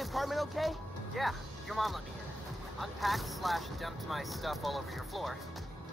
the apartment okay? Yeah, your mom let me in. Unpacked slash dumped my stuff all over your floor.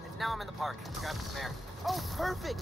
And now I'm in the park, grabbing some air. Oh, perfect!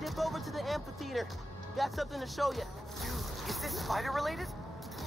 Dip over to the amphitheater. Got something to show you. Dude, is this spider related?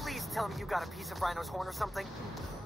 Please tell me you got a piece of Rhino's horn or something.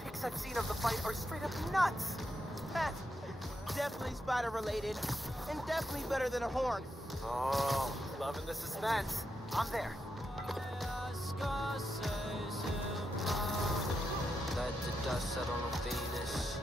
Pics I've seen of the fight are straight up nuts. definitely spider related. And definitely better than a horn. Oh, loving the suspense. I'm there. Let the dust settle on Venus.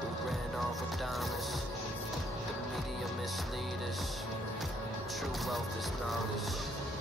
Who ran off with diamonds? The media mislead us. True wealth is knowledge.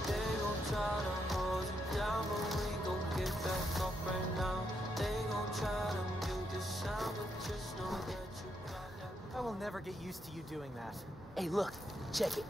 They gon' try to hold you down, but we gon' get back up right now. They gon' try to mute the sound, but just know that you got that. I will never get used to you doing that. Hey, look. Check it.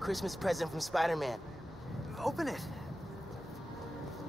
Christmas present from Spider-Man. Open it.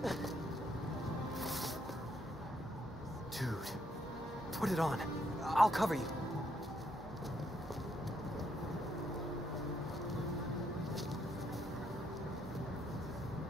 Dude, put it on. I'll cover you.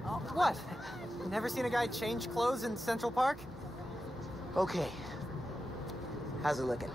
Oh, what? Never seen a guy change clothes in Central Park? Okay. How's it looking?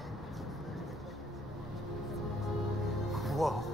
Whoa.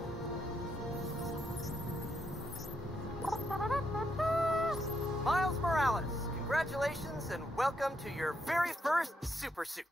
To your very first supersuit.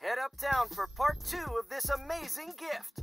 Head uptown for part two of this amazing gift.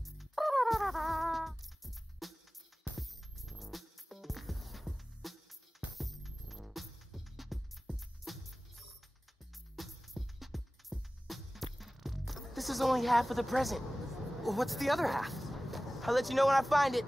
This is only half of the present. What's the other half? I'll let you know when I find it.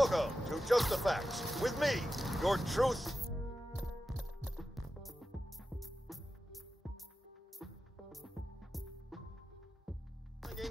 Welcome to Just the Facts with me, your truth.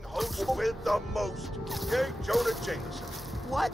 Host with the most, J. Jonah Jameson. What?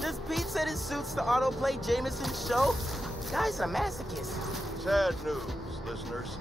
Does Pete said it suits the autoplay Jameson show? Guy's a masochist. Sad news, listeners.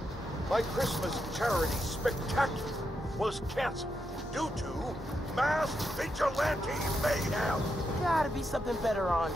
My Christmas charity spectacular was canceled due to mass vigilante mayhem. Gotta be something better on.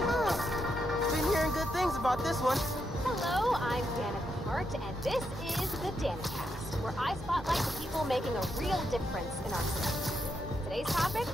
Huh. Been hearing good things about this one. Hello, I'm Danica Hart, and this is the Danicast, where I spotlight the people making a real difference in our city. Today's topic?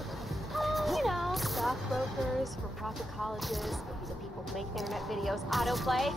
Oh, you know, stockbrokers, for-profit colleges, the people who make internet videos autoplay.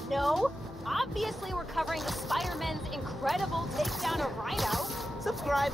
no, obviously we're covering the Spider-Man's incredible takedown of Rhino. Subscribe.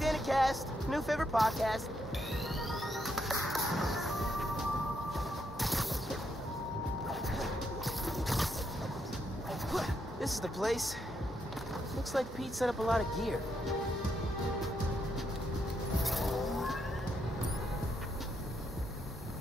Danicast, new favorite podcast. This is the place. Looks like Pete set up a lot of gear.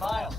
Miles,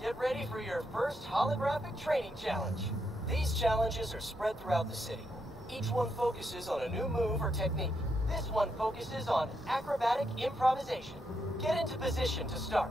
get ready for your first holographic training challenge. These challenges are spread throughout the city. Each one focuses on a new move or technique. This one focuses on acrobatic improvisation. Get into position to start.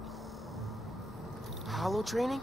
Hollow training?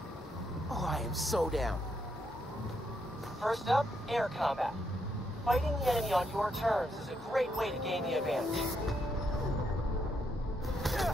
Oh, I am so down. First up, air combat. Fighting the enemy on your terms is a great way to gain the advantage.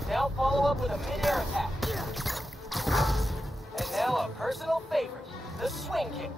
Now follow up with a mid-air attack. And now a personal favorite, the swing kick.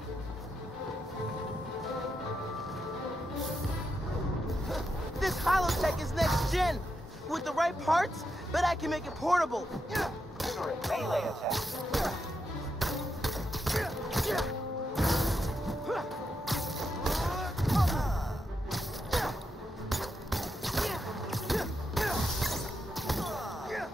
Right parts, I can make it portable. A melee attack.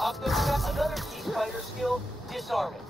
Got another key skill, disarming.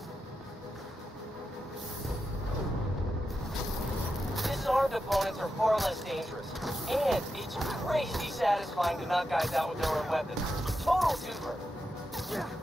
Opponents are far less dangerous. And it's crazy satisfying to knock guys out with their own weapons. Total twofer.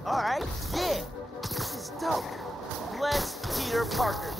All right, yeah. This is dope. Bless Peter Parker.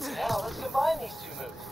Now let's combine these two moves.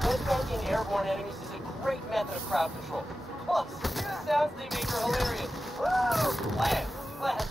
Headbunking airborne enemies is a great method of crowd control. Plus, the sounds they make are hilarious. Woo! Land! Class.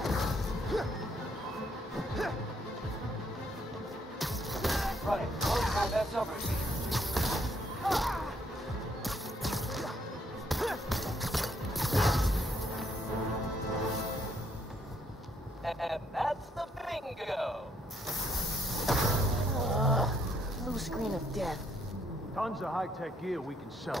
Tons of high-tech gear we can sell.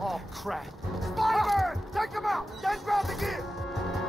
Oh, crap. Spider-Man! Take him out! Then grab the gear!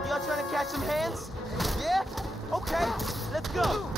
Y'all trying to catch some hands? Yeah? Okay, let's go.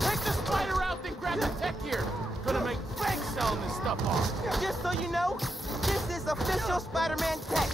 Take the spider out, then grab the tech gear. Gonna make bank selling this stuff off. Just so you know, this is official Spider-Man tech.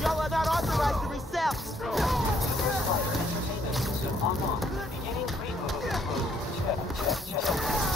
Y'all are not authorized to resell. Online. Beginning reboot. Check, check, check.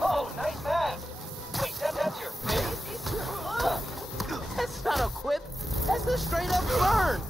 Oh, nice mask. Wait, that, that's your face? That's not a quip. That's a straight up burn.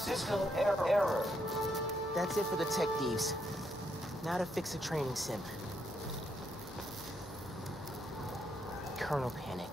System error. error. That's it for the tech thieves. Now to fix a training sim. Kernel panic.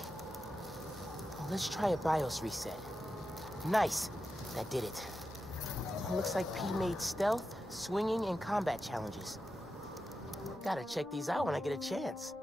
Well, let's try a BIOS reset. Nice. That did it. Looks like P made stealth, swinging, and combat challenges. Gotta check these out when I get a chance.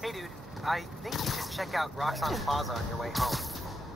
Hey, dude. I think you should check out Roxxon Plaza on your way home.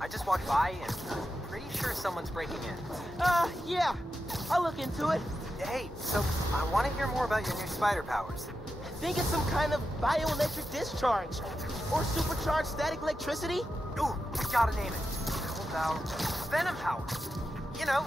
I just walked by and I'm pretty sure someone's breaking in. Uh, yeah. I'll look into it. Hey, so I want to hear more about your new spider powers. Think it's some kind of bioelectric discharge. Or supercharged static electricity. Ooh, we gotta name it. How about Venom powers? You know,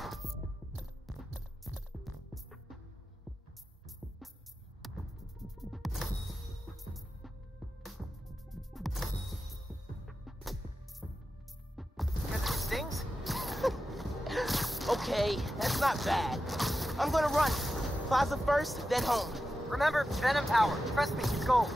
Plaza first, then home. Remember, Venom power. Trust me, it's gold.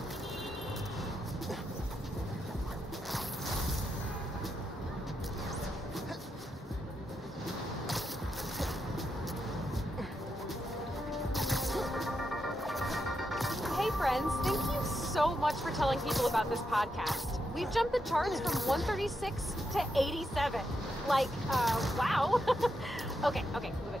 About this podcast. We've jumped the charts from 136 to 87. Like, uh, wow. okay, okay, move it.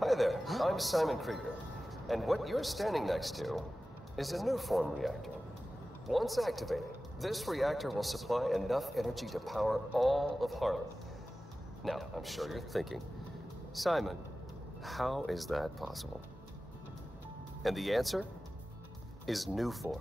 Hi there, I'm Simon Krieger, and what you're standing next to is a Nuform reactor. Once activated, this reactor will supply enough energy to power all of Harlem. Now, I'm sure you're thinking, Simon, how is that possible? And the answer is Nuform.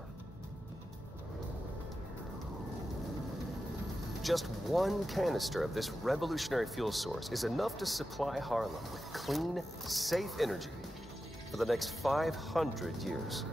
Just one canister of this revolutionary fuel source is enough to supply Harlem with clean, safe energy for the next 500 years.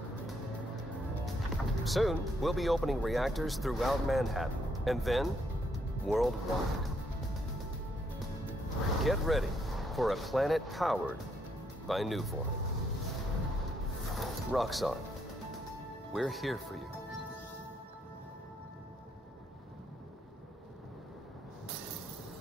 Soon, we'll be opening reactors throughout Manhattan, and then worldwide. Get ready for a planet powered by Nuform. Roxxon, we're here for you.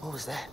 What was that?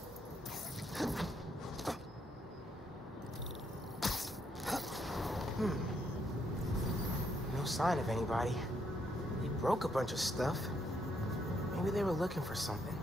Hmm. No sign of anybody. Broke a bunch of stuff. Maybe they were looking for something.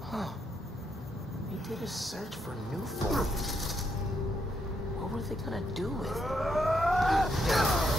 Huh. They did a search for Nuform. What were they gonna do with it?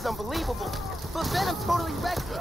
Is unbelievable, but Venom totally wrecked it.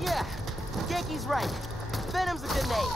Yeah, Ganke's right. Venom's a good name.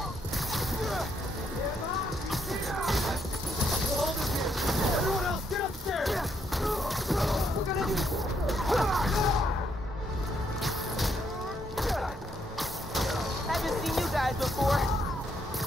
Haven't seen you guys before.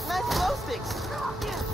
Nice glow sticks.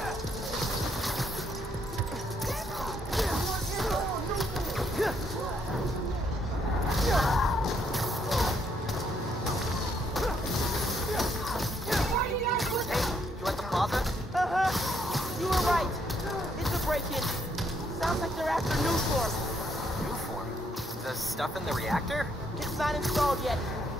Door?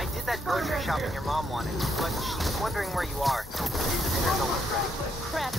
I did that grocery shopping your mom wanted, but she's wondering where you are. Dinner's almost ready. Crap.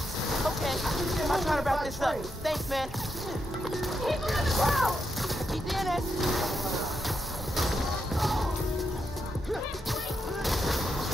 Okay. I'll try to wrap this up. Thanks, man. Keep on the ground! Keep in it.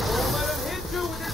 Don't let him hit you with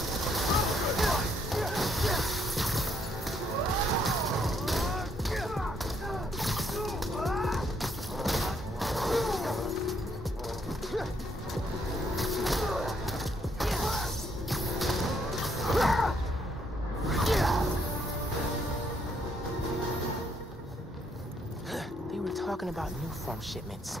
form shipments.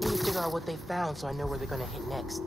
Need to figure out what they found so I know where they're gonna hit next.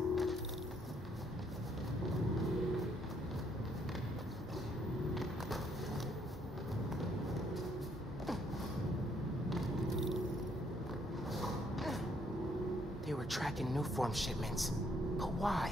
They were tracking Nuform shipments. But why?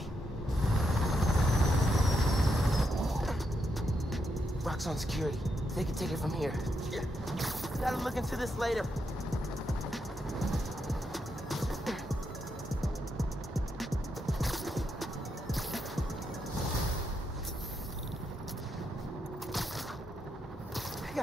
Roxxon security. They can take it from here. Yeah. Gotta look into this later.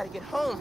Gotta get home.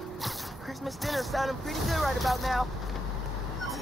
Christmas dinner sounding pretty good right about now.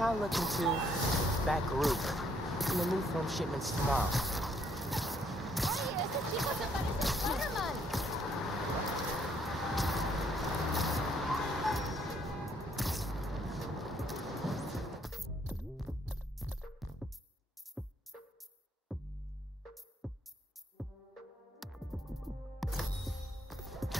I'll look into that group and the new form shipments tomorrow.